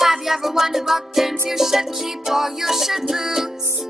Have you ever wondered what games you should keep or you should lose?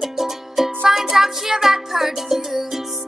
Find out here at Reviews.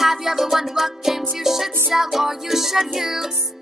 Have you ever wondered what games you should sell or you should use?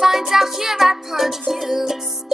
Find out here at Reviews.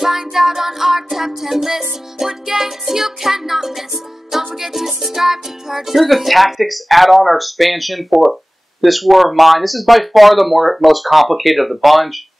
Find out on our top 10 list what games you cannot miss. Don't forget to subscribe to Purge Here's the tactics add-on or expansion for this War of Mine. This is by far the more most complicated of the bunch.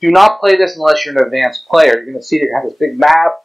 Do not play this unless you're an advanced player. You're going to see that you have this big map.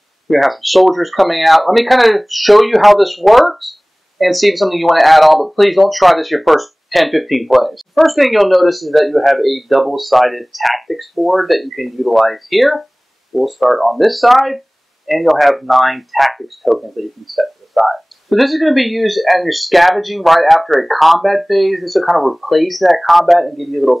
You're going to have some soldiers coming out. Let me kind of show you how this works and see if something you want to add on, but please don't try this your first 10, 15 plays. First thing you'll notice is that you have a double-sided tactics board that you can utilize here. We'll start on this side, and you'll have nine tactics tokens that you can set to the side. So this is going to be used as you're scavenging right after a combat phase. This will kind of replace that combat and give you a little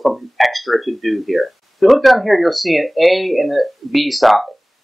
something extra to do here. So look down here, you'll see an A and a B side.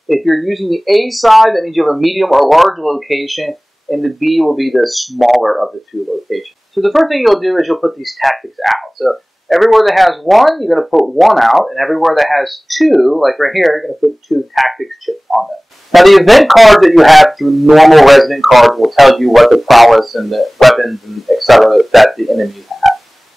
If you're using the A side, that means you have a medium or large location, and the B will be the smaller of the two locations. So the first thing you'll do is you'll put these tactics out. So everywhere that has one, you're going to put one out, and everywhere that has two, like right here, you're going to put two tactics chips on them. Now the event cards that you have through normal resident cards will tell you what the prowess and the weapons and etc. that the enemies have.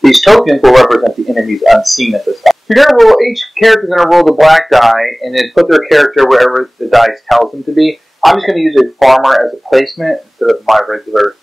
These tokens will represent the enemies unseen at this time. You're going to roll, each character is going to roll the black die and then put their character wherever the dice tells them to be. I'm just going to use a farmer as a placement instead of my regular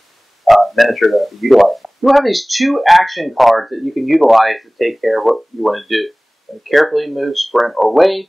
uh, miniature that I'll be utilizing. You'll have these two action cards that you can utilize to take care of what you want to do. Can carefully move, sprint, or wait,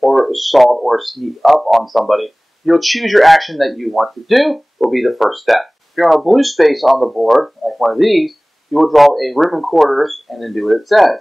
or assault or sneak up on somebody. You'll choose your action that you want to do, will be the first step. If you're on a blue space on the board, like one of these, you will draw a room and quarters and then do what it says.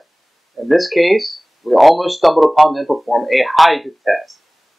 In this case, we almost stumbled upon them perform a hide test.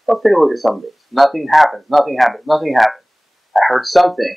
Let's take a look at some of these. Nothing happens, nothing happens, nothing happens. I heard something.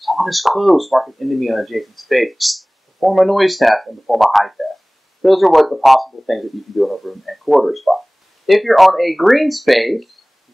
Someone is close, mark an enemy on adjacent space. Perform a noise test and perform a hide test. Those are what the possible things that you can do in a room and quarter spot. If you're on a green space,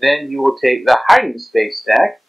then you will take the hiding space deck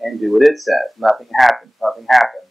and do what it says. Nothing happens, nothing happens.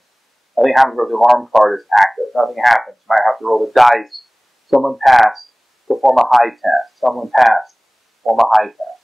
Nothing happens where the alarm card is active. Nothing happens. You might have to roll the dice. Someone passed. Perform a hide test. Someone passed. Perform a hide test.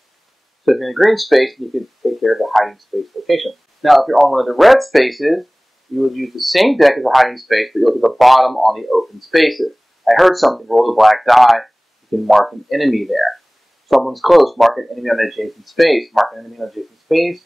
So if you're in a green space, you can take care of the hiding space location. Now, if you're on one of the red spaces, you would use the same deck as a hiding space, but you'll look at the bottom on the open spaces. I heard something. Roll the black die. You can mark an enemy there. Someone's close. Mark an enemy on the adjacent space. Mark an enemy on the adjacent space.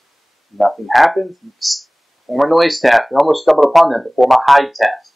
Nothing happens. Form a noise test. We almost stumbled upon them. Perform a hide test.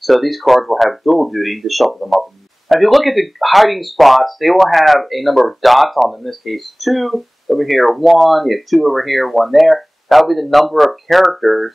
So these cards will have dual duty to shuffle them up. Now, if you look at the hiding spots, they will have a number of dots on them. In this case, two. Over here, one. You have two over here, one there. That will be the number of characters,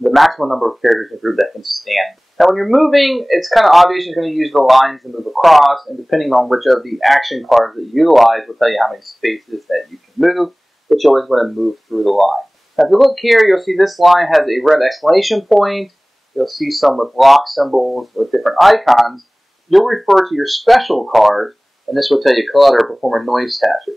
the maximum number of characters in a group that can stand. Now, when you're moving, it's kind of obvious you're going to use the lines to move across, and depending on which of the action cards that you utilize will tell you how many spaces that you can move, but you always want to move through the line. Now, if you look here, you'll see this line has a red exclamation point. You'll see some with block symbols with different icons. You'll refer to your special cards, and this will tell you clutter, perform a noise. You're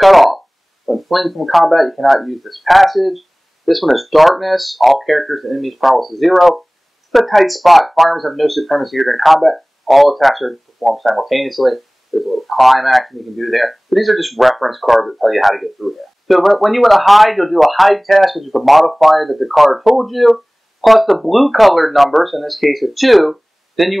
cut off. When fleeing from combat, you cannot use this passage. This one is darkness. All characters and enemies prowess is zero. It's a tight spot. Firearms have no supremacy here during combat. All attacks are performed simultaneously. There's a little climb action you can do there. But these are just reference cards that tell you how to get through here. So when you want to hide, you'll do a hide test, which is the modifier that the card told you, plus the blue colored numbers, in this case a 2. Then you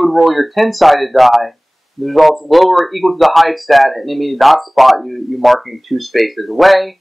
would roll your 10-sided die. The results lower or equal to the hide stat, and enemy did not spot you, you marking two spaces away.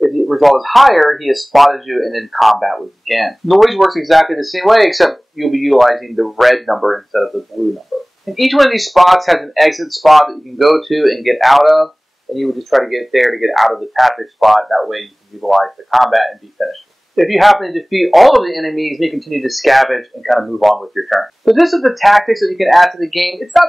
If the result is higher, he has spotted you and then combat would begin. Noise works exactly the same way, except you'll be utilizing the red number instead of the blue number. And each one of these spots has an exit spot that you can go to and get out of, and you would just try to get there to get out of the tactic spot. That way you can utilize the combat and be finished. If you happen to defeat all of the enemies, you continue to scavenge and kind of move on with your turn. So this is the tactics that you can add to the game. It's not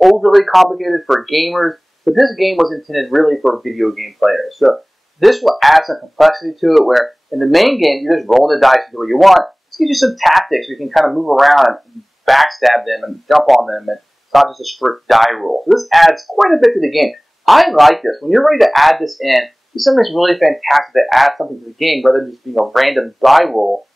overly complicated for gamers, but this game was intended really for video game players. So this will add some complexity to it where in the main game, you're just rolling the dice and do what you want. This gives you some tactics where you can kind of move around and backstab them and jump on them, and it's not just a strict die roll. So this adds quite a bit to the game. I like this. When you're ready to add this in, do something that's really fantastic that adds something to the game rather than just being a random die roll.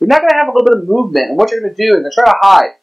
You're not going to have a little bit of movement, and what you're going to do is going to try to hide.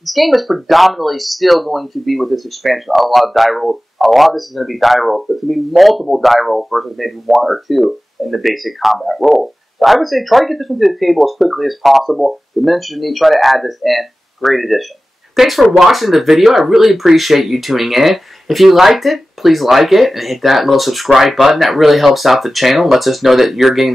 This game is predominantly still going to be with this expansion a lot of die rolls, A lot of this is going to be die rolls, but it's going to be multiple die rolls versus maybe one or two in the basic combat rolls. So I would say try to get this one to the table as quickly as possible. Dimension need, try to add this in. Great addition. Thanks for watching the video. I really appreciate you tuning in. If you liked it, please like it and hit that little subscribe button. That really helps out the channel, lets us know that you're getting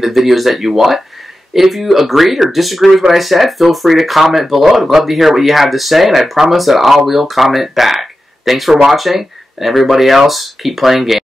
the videos that you want. If you agreed or disagree with what I said, feel free to comment below. I'd love to hear what you have to say, and I promise that I will comment back. Thanks for watching, and everybody else, keep playing games.